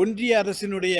ஒன்றிய அரசினுடைய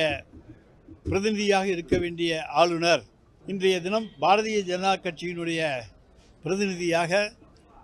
பிரதிநிதியாக இருக்க வேண்டிய ஆளுநர் இன்றைய தினம் பாரதிய ஜனதா கட்சியினுடைய பிரதிநிதியாக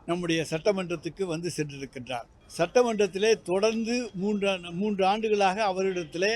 நம்முடைய சட்டமன்றத்துக்கு வந்து சென்றிருக்கின்றார். சட்டமன்றத்திலே தொடர்ந்து மூன்று மூன்று ஆண்டுகளாக அவரிடத்திலே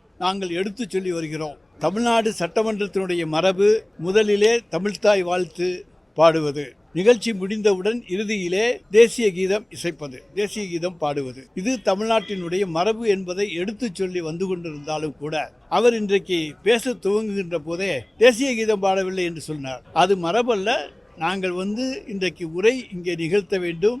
நாங்கள் எடுத்து சொல்லி வருகிறோம். தமிழ்நாடு சட்டமன்றத்தினுடைய மரபு முதலிலே தமிழ்தாய் வாழ்த்து பாடுவது. நிகழ்ச்சி முடிந்தவுடன் இறுதியிலே தேசிய கீதம் இசைப்பது தேசிய கீதம் பாடுவது. இது தமிழ்நாட்டினுடைய மரபு என்பதை எடுத்துச் சொல்லி வந்து கொண்டிருந்தாலும் கூட அவர் இன்றைக்கு பேச துவங்குகின்ற போதே தேசிய கீதம் பாடவில்லை என்று சொன்னார். அது மரபல்ல. நாங்கள் வந்து இன்றைக்கு உரை இங்கே நிகழ்த்த வேண்டும்.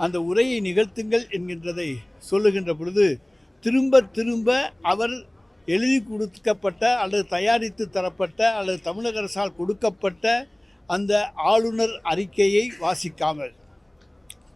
அந்த உரையை நிகழ்த்துங்கள் என்கின்றதை சொல்லுகின்ற பொழுது திரும்ப திரும்ப அவர் எழுதி கொடுக்கப்பட்ட அல்லது தயாரித்து தரப்பட்ட அல்லது தமிழக அரசால் கொடுக்கப்பட்ட அந்த ஆளுநர் அறிக்கையை வாசிக்காமல்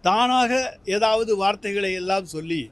தானாக ஏதாவது வார்த்தைகளை எல்லாம் சொல்லி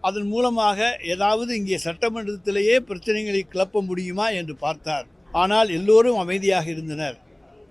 அதன் மூலமாக ஏதாவது இங்கே சட்டமன்றத்திலேயே பிரச்சனைகளை கிளப்ப முடியுமா என்று பார்த்தார். ஆனால் எல்லோரும் அமைதியாக இருந்தனர்.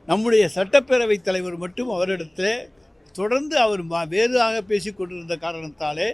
நம்முடைய சட்டப்பேரவைத் தலைவர் மட்டும் அவரிடத்தில் தொடர்ந்து அவர் வேறாக பேசிக் கொண்டிருந்த காரணத்தாலே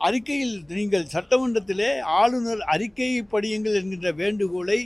அறிக்கையில் நீங்கள் சட்டமன்றத்திலே ஆளுநர் அறிக்கையை படியுங்கள் என்கின்ற வேண்டுகோளை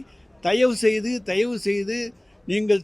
தயவு செய்து தயவு செய்து நீங்கள்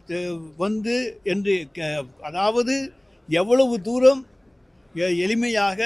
வந்து என்று அதாவது எவ்வளவு தூரம் எ- எளிமையாக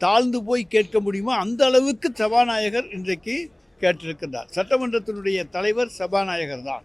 தாழ்ந்து போய் கேட்க முடியுமோ அந்த அளவுக்கு சபாநாயகர் இன்றைக்கு கேட்டிருக்கின்றார். சட்டமன்றத்தினுடைய தலைவர் சபாநாயகர் தான்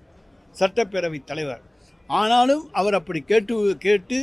சட்டப்பேரவை தலைவர். ஆனாலும் அவர் அப்படி கேட்டு கேட்டு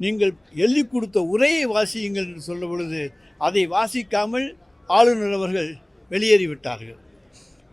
நீங்கள் எழுதி கொடுத்த உரையை வாசியுங்கள் என்று சொல்ல பொழுது அதை வாசிக்காமல் ஆளுநர் அவர்கள் வெளியேறிவிட்டார்கள்.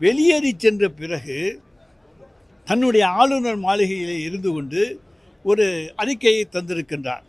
வெளியேறி சென்ற பிறகு தன்னுடைய ஆளுநர் மாளிகையிலே இருந்து கொண்டு ஒரு அறிக்கையை தந்திருக்கின்றார்.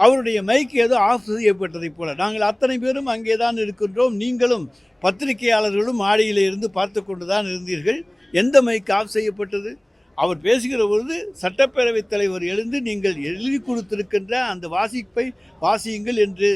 அவருடைய மைக் ஏதோ ஆஃப் செய்யப்பட்டதைப் போல. நாங்கள் அத்தனை பேரும் அங்கே தான் இருக்கின்றோம். நீங்களும் பத்திரிகையாளர்களும் மாடியில் இருந்து பார்த்து கொண்டு தான் இருந்தீர்கள். எந்த மைக் ஆஃப் செய்யப்பட்டது? அவர் பேசுகிற பொழுது சட்டப்பேரவைத் தலைவர் எழுந்து நீங்கள் எழுதி கொடுத்திருக்கின்ற அந்த வாசிப்பை வாசியுங்கள் என்று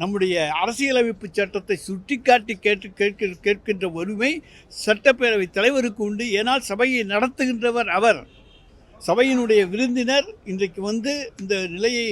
நம்முடைய அரசியலமைப்பு சட்டத்தை சுட்டிக்காட்டி கேட்டு கேட்க கேட்கின்ற உரிமை சட்டப்பேரவைத் தலைவருக்கு உண்டு. ஏனால் சபையை நடத்துகின்றவர் அவர். சபையினுடைய விருந்தினர் இன்றைக்கு வந்து இந்த நிலையை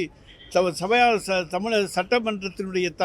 சபையால் சபையார் ச தமிழக சட்டமன்றத்தினுடைய த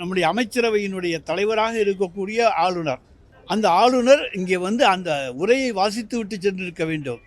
நம்முடைய அமைச்சரவையினுடைய தலைவராக இருக்கக்கூடிய ஆளுநர். அந்த ஆளுநர் இங்கே வந்து அந்த உரையை வாசித்து விட்டு சென்றிருக்க வேண்டும்.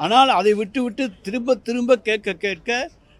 ஆனால் அதை விட்டுவிட்டு திரும்ப திரும்ப கேட்க கேட்க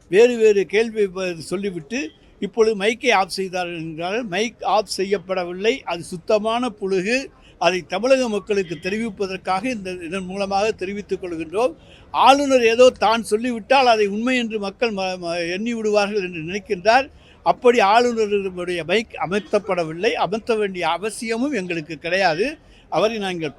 வேறு வேறு கேள்வி சொல்லிவிட்டு இப்பொழுது மைக்கை ஆஃப் செய்தார்கள் என்றால் மைக் ஆஃப் செய்யப்படவில்லை. அது சுத்தமான புழுகு. அதை தமிழக மக்களுக்கு தெரிவிப்பதற்காக இந்த இதன் மூலமாக தெரிவித்துக் கொள்கின்றோம். ஆளுநர் ஏதோ தான் சொல்லிவிட்டால் அதை உண்மை என்று மக்கள் ம எண்ணி விடுவார்கள் என்று நினைக்கின்றார். அப்படி ஆளுநருடைய மைக் அமர்த்தப்படவில்லை அமர்த்த வேண்டிய அவசியமும் எங்களுக்கு கிடையாது. அவரை நாங்கள்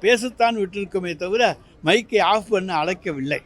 பேசத்தான் விட்டிருக்கோமே தவிர மைக்கை ஆஃப் பண்ண அழைக்கவில்லை.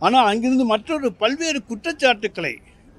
ஆனால் அங்கிருந்து மற்றொரு பல்வேறு குற்றச்சாட்டுக்களை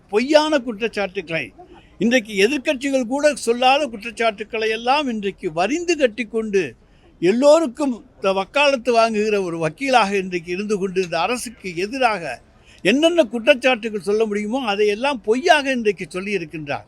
பொய்யான குற்றச்சாட்டுக்களை இன்றைக்கு எதிர்க்கட்சிகள் கூட சொல்லாத குற்றச்சாட்டுக்களை எல்லாம் இன்றைக்கு வரிந்து கட்டிக்கொண்டு எல்லோருக்கும் இந்த வக்காலத்து வாங்குகிற ஒரு வக்கீலாக இன்றைக்கு இருந்து கொண்டு இந்த அரசுக்கு எதிராக என்னென்ன குற்றச்சாட்டுகள் சொல்ல முடியுமோ அதையெல்லாம் பொய்யாக இன்றைக்கு சொல்லியிருக்கின்றார்.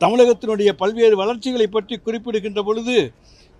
தமிழகத்தினுடைய பல்வேறு வளர்ச்சிகளை பற்றி குறிப்பிடுகின்ற பொழுது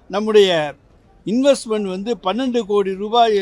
நம்முடைய இன்வெஸ்ட்மெண்ட் வந்து பன்னெண்டு கோடி ரூபாய்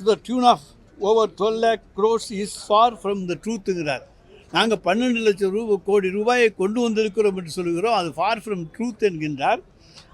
to the tune of over twelve lakh crores is far from the ட்ரூத்துங்கிறார் நாங்கள் பன்னெண்டு லட்சம் ரூபா கோடி ரூபாயை கொண்டு வந்திருக்கிறோம் என்று சொல்கிறோம் அது ஃபார் ஃப்ரம் ட்ரூத் என்கின்றார்.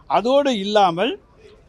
அதோடு இல்லாமல்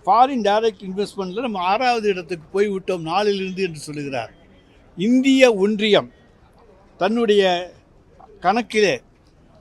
ஃபாரின் டைரக்ட் இன்வெஸ்ட்மெண்ட்டில் நம்ம ஆறாவது இடத்துக்கு போய்விட்டோம் நாளிலிருந்து என்று சொல்லுகிறார். இந்திய ஒன்றியம் தன்னுடைய கணக்கிலே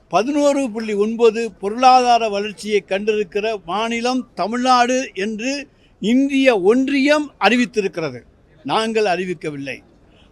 பதினோரு புள்ளி ஒன்பது பொருளாதார வளர்ச்சியை கண்டிருக்கிற மாநிலம் தமிழ்நாடு என்று இந்திய ஒன்றியம் அறிவித்திருக்கிறது. நாங்கள் அறிவிக்கவில்லை.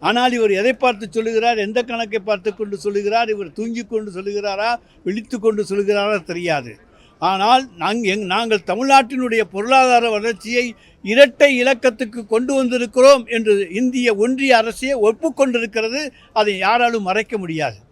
ஆனால் இவர் எதை பார்த்து சொல்லுகிறார்? எந்த கணக்கை பார்த்து கொண்டு சொல்லுகிறார்? இவர் தூங்கி கொண்டு சொல்லுகிறாரா? விழித்து கொண்டு சொல்லுகிறாரா தெரியாது. ஆனால் நாங்கள் எங் நாங்கள் தமிழ்நாட்டினுடைய பொருளாதார வளர்ச்சியை இரட்டை இலக்கத்துக்கு கொண்டு வந்திருக்கிறோம் என்று இந்திய ஒன்றிய அரசே ஒப்புக்கொண்டிருக்கிறது அதை யாராலும் மறைக்க முடியாது.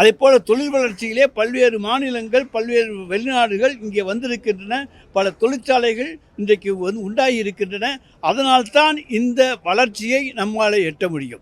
அதே போல் தொழில் வளர்ச்சியிலே பல்வேறு மாநிலங்கள் பல்வேறு வெளிநாடுகள் இங்கே வந்திருக்கின்றன. பல தொழிற்சாலைகள் இன்றைக்கு வந்து உண்டாகி இருக்கின்றன அதனால்தான் இந்த வளர்ச்சியை நம்மால் எட்ட முடியும்.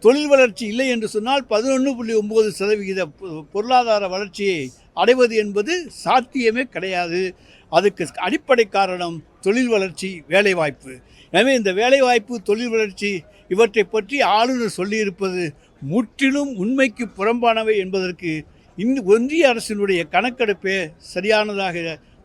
தொழில் வளர்ச்சி இல்லை என்று சொன்னால் பதினொன்று புள்ளி ஒம்பது சதவிகித பொ- பொருளாதார வளர்ச்சியை அடைவது என்பது சாத்தியமே கிடையாது. அதுக்கு அடிப்படை காரணம் தொழில் வளர்ச்சி வேலைவாய்ப்பு. எனவே இந்த வேலைவாய்ப்பு தொழில் வளர்ச்சி இவற்றை பற்றி ஆளுநர் சொல்லியிருப்பது முற்றிலும் உண்மைக்கு புறம்பானவை என்பதற்கு இந்த ஒன்றிய அரசினுடைய கணக்கெடுப்பே சரியானதாக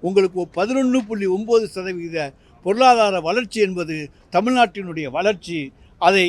உங்களுக்கு பதினொன்று புள்ளி ஒம்பது சதவீத பொருளாதார வளர்ச்சி என்பது தமிழ்நாட்டினுடைய வளர்ச்சி. அதை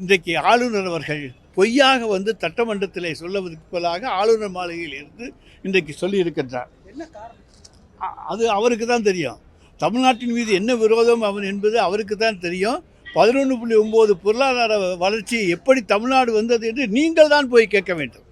இன்றைக்கு ஆளுநர் அவர்கள் பொய்யாக வந்து சட்டமன்றத்திலே சொல்லுவதற்கு பதிலாக ஆளுநர் மாளிகையில் இருந்து இன்றைக்கு சொல்லியிருக்கின்றார். அது அவருக்கு தான் தெரியும். தமிழ்நாட்டின் மீது என்ன விரோதம் அவன் என்பது அவருக்கு தான் தெரியும். பதினொன்று புள்ளி ஒம்பது பொருளாதார வளர்ச்சி எப்படி தமிழ்நாடு வந்தது என்று நீங்கள் தான் போய் கேட்க வேண்டும்.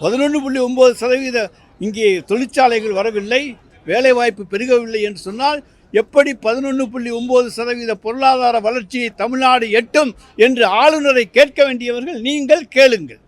பதினொன்று புள்ளி ஒம்பது சதவீத இங்கே தொழிற்சாலைகள் வரவில்லை வேலைவாய்ப்பு பெருகவில்லை என்று சொன்னால் எப்படி பதினொன்று புள்ளி ஒம்பது சதவீத பொருளாதார வளர்ச்சியை தமிழ்நாடு எட்டும் என்று ஆளுநரை கேட்க வேண்டியவர்கள் நீங்கள் கேளுங்கள்.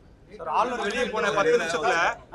ஆளுநர் வெளியே போன பத்து நிமிஷத்துல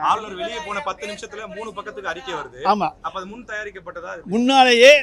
ஆளுநர் வெளியே போன பத்து நிமிஷத்துல மூணு பக்கத்துக்கு அறிக்கை வருது. ஆமாம் அப்ப அது முன் தயாரிக்கப்பட்டதா? முன்னாலேயே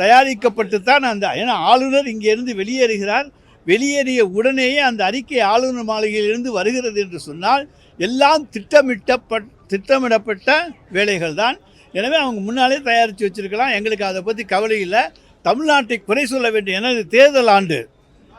தயாரிக்கப்பட்டு தான் அந்த ஏன்னா ஆளுநர் இங்கேருந்து வெளியேறுகிறார். வெளியேறிய உடனேயே அந்த அறிக்கை ஆளுநர் மாளிகையிலிருந்து வருகிறது என்று சொன்னால் எல்லாம் திட்டமிட்டப்பட் திட்டமிடப்பட்ட வேலைகள் தான் எனவே அவங்க முன்னாலே தயாரித்து வச்சுருக்கலாம். எங்களுக்கு அதை பற்றி கவலை இல்லை. தமிழ்நாட்டை குறை சொல்ல வேண்டிய ஏன்னா இது தேர்தல் ஆண்டு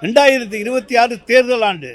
ரெண்டாயிரத்தி இருபத்தி ஆறு தேர்தல் ஆண்டு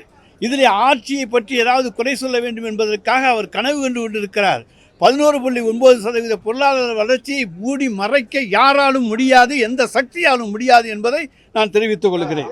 இதில் ஆட்சியை பற்றி ஏதாவது குறை சொல்ல வேண்டும் என்பதற்காக அவர் கனவு கண்டு கொண்டிருக்கிறார். பதினோரு புள்ளி ஒன்பது சதவீத பொருளாதார வளர்ச்சியை மூடி மறைக்க யாராலும் முடியாது எந்த சக்தியாலும் முடியாது என்பதை நான் தெரிவித்துக் கொள்கிறேன்.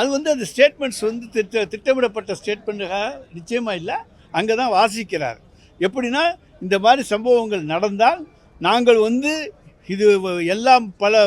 அது வந்து அந்த ஸ்டேட்மெண்ட்ஸ் வந்து திட்ட திட்டமிடப்பட்ட ஸ்டேட்மெண்ட்டாக நிச்சயமாக இல்லை அங்கே தான் வாசிக்கிறார். எப்படின்னா இந்த மாதிரி சம்பவங்கள் நடந்தால் நாங்கள் வந்து இது எல்லாம் பல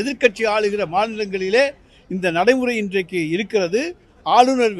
எதிர்க்கட்சி ஆளுகிற மாநிலங்களிலே இந்த நடைமுறை இன்றைக்கு இருக்கிறது. ஆளுநர்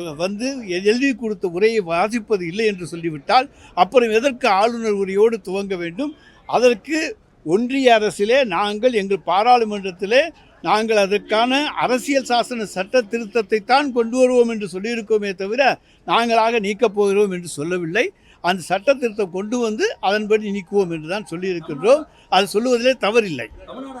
வந்து எழுதி கொடுத்த உரையை வாசிப்பது இல்லை என்று சொல்லிவிட்டால் அப்புறம் எதற்கு ஆளுநர் உரையோடு துவங்க வேண்டும்? அதற்கு ஒன்றிய அரசிலே நாங்கள் எங்கள் பாராளுமன்றத்திலே நாங்கள் அதற்கான அரசியல் சாசன சட்ட திருத்தத்தை தான் கொண்டு வருவோம் என்று சொல்லியிருக்கோமே தவிர நாங்களாக நீக்கப் போகிறோம் என்று சொல்லவில்லை. அந்த சட்ட திருத்தம் கொண்டு வந்து அதன்படி நீக்குவோம் என்று தான் சொல்லியிருக்கின்றோம். அது சொல்லுவதிலே தவறில்லை தமிழ்நாடு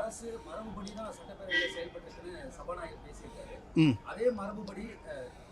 அரசு மரபுபடி தான் சட்டப்பேரவையில் செயல்பட்டுச்சுன்னு சபாநாயகர் பேசியிருக்காரு ம். அதே மரபுபடி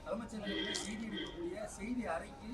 தலைமைச் செயலகத்தில் செய்தி எடுக்கக்கூடிய செய்தி அறைக்கு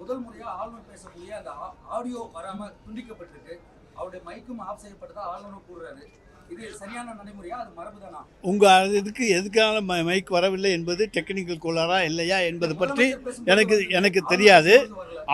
முதல் முறையா ஆளுநர் பேசக்கூடிய அந்த ஆடியோ வராம துண்டிக்கப்பட்டிருக்கு. அவருடைய மைக்கும் ஆஃப் செய்யப்பட்டதா ஆளுநர் கூறுறாரு. இது சரியான நடைமுறையா? அது மரபு தானா உங்கள் இதுக்கு எதுக்கான ம மைக் வரவில்லை என்பது டெக்னிக்கல் கோளாறா இல்லையா என்பது பற்றி எனக்கு எனக்கு தெரியாது.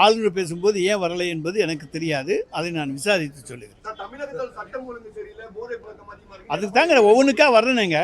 ஆளுநர் பேசும்போது ஏன் வரலை என்பது எனக்கு தெரியாது. அதை நான் விசாரித்து சொல்லுகிறேன். அதுக்கு தாங்க ஒவ்வொன்றுக்கா வர்றேனுங்க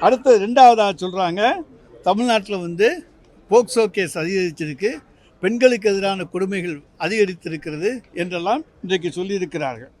அடுத்து ரெண்டாவதாக சொல்கிறாங்க தமிழ்நாட்டில் வந்து போக்சோ கேஸ் அதிகரிச்சிருக்கு பெண்களுக்கு எதிரான கொடுமைகள் அதிகரித்திருக்கிறது என்றெல்லாம் இன்றைக்கு சொல்லியிருக்கிறார்கள்.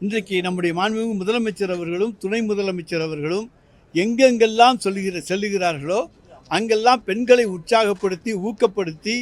இன்றைக்கு நம்முடைய மாண்புமிகு முதலமைச்சர் அவர்களும் துணை முதலமைச்சர் அவர்களும் எங்கெங்கெல்லாம் சொல்லுகிற செல்லுகிறார்களோ அங்கெல்லாம் பெண்களை உற்சாகப்படுத்தி ஊக்கப்படுத்தி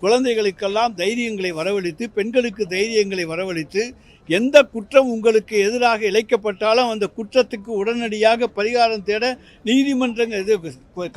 குழந்தைகளுக்கெல்லாம் தைரியங்களை வரவழைத்து பெண்களுக்கு தைரியங்களை வரவழைத்து எந்த குற்றம் உங்களுக்கு எதிராக இழைக்கப்பட்டாலும் அந்த குற்றத்துக்கு உடனடியாக பரிகாரம் தேட நீதிமன்றங்கள் இது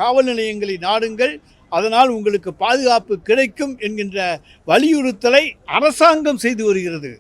காவல் நிலையங்களை நாடுங்கள். அதனால் உங்களுக்கு பாதுகாப்பு கிடைக்கும் என்கின்ற வலியுறுத்தலை அரசாங்கம் செய்து வருகிறது.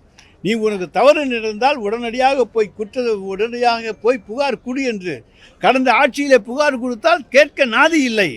நீ உனக்கு தவறு நடந்தால் உடனடியாக போய் குற்ற உடனடியாக போய் புகார் குடி என்று. கடந்த ஆட்சியிலே புகார் கொடுத்தால் கேட்க நாதி இல்லை.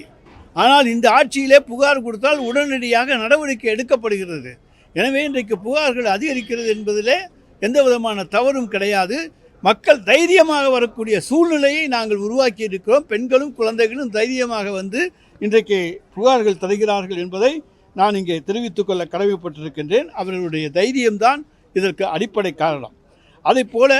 ஆனால் இந்த ஆட்சியிலே புகார் கொடுத்தால் உடனடியாக நடவடிக்கை எடுக்கப்படுகிறது. எனவே இன்றைக்கு புகார்கள் அதிகரிக்கிறது என்பதிலே எந்த விதமான தவறும் கிடையாது. மக்கள் தைரியமாக வரக்கூடிய சூழ்நிலையை நாங்கள் உருவாக்கி இருக்கிறோம் பெண்களும் குழந்தைகளும் தைரியமாக வந்து இன்றைக்கு புகார்கள் தருகிறார்கள் என்பதை நான் இங்கே தெரிவித்துக் கொள்ள கடமைப்பட்டிருக்கின்றேன். அவர்களுடைய தைரியம்தான் இதற்கு அடிப்படை காரணம். அதே போல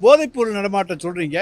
போதைப்பொருள் நடமாட்டம் சொல்கிறீங்க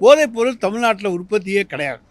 போதைப்பொருள் தமிழ்நாட்டில் உற்பத்தியே கிடையாது.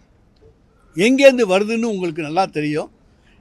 எங்கேருந்து வருதுன்னு உங்களுக்கு நல்லா தெரியும்.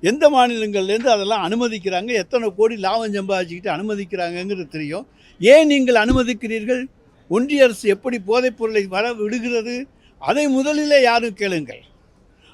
எந்த மாநிலங்கள்லேருந்து அதெல்லாம் அனுமதிக்கிறாங்க? எத்தனை கோடி லாபம் சம்பாதிச்சுக்கிட்டு அனுமதிக்கிறாங்கங்கிறது தெரியும். ஏன் நீங்கள் அனுமதிக்கிறீர்கள்? ஒன்றிய அரசு எப்படி போதைப் பொருளை வர விடுகிறது? அதை முதலிலே யாரும் கேளுங்கள்.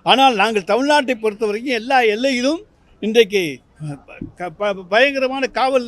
ஆனால் நாங்கள் தமிழ்நாட்டை பொறுத்த வரைக்கும் எல்லா எல்லையிலும் இன்றைக்கு ப- பயங்கரமான காவல்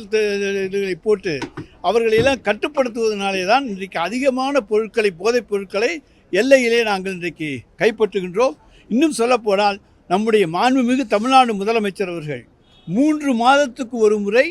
இதுகளை போட்டு அவர்களையெல்லாம் கட்டுப்படுத்துவதனாலே தான் இன்றைக்கு அதிகமான பொருட்களை போதைப் பொருட்களை எல்லையிலே நாங்கள் இன்றைக்கு கைப்பற்றுகின்றோம். இன்னும் சொல்லப்போனால் நம்முடைய மாண்புமிகு தமிழ்நாடு முதலமைச்சர் அவர்கள் மூன்று மாதத்துக்கு ஒரு முறை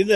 இந்த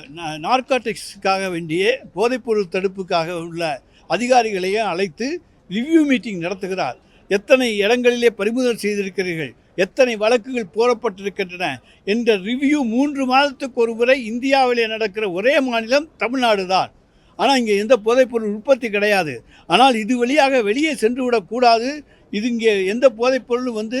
நார்காட்டிக்ஸுக்காக வேண்டிய போதைப்பொருள் தடுப்புக்காக உள்ள அதிகாரிகளையும் அழைத்து ரிவ்யூ மீட்டிங் நடத்துகிறார். எத்தனை இடங்களிலே பறிமுதல் செய்திருக்கிறீர்கள்? எத்தனை வழக்குகள் போடப்பட்டிருக்கின்றன? என்ற ரிவ்யூ மூன்று மாதத்துக்கு ஒரு முறை இந்தியாவிலே நடக்கிற ஒரே மாநிலம் தமிழ்நாடு தான். ஆனால் இங்கே எந்த போதைப்பொருள் உற்பத்தி கிடையாது. ஆனால் இது வழியாக வெளியே சென்று விடக்கூடாது இது இங்கே எந்த போதைப்பொருளும் வந்து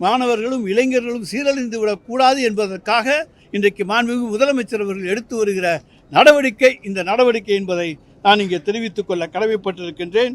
மாணவர்களும் இளைஞர்களும் சீரழிந்து விடக்கூடாது என்பதற்காக இன்றைக்கு மாண்புமிகு முதலமைச்சர் அவர்கள் எடுத்து வருகிற நடவடிக்கை இந்த நடவடிக்கை என்பதை நான் இங்கே தெரிவித்துக் கொள்ள கடமைப்பட்டிருக்கின்றேன்.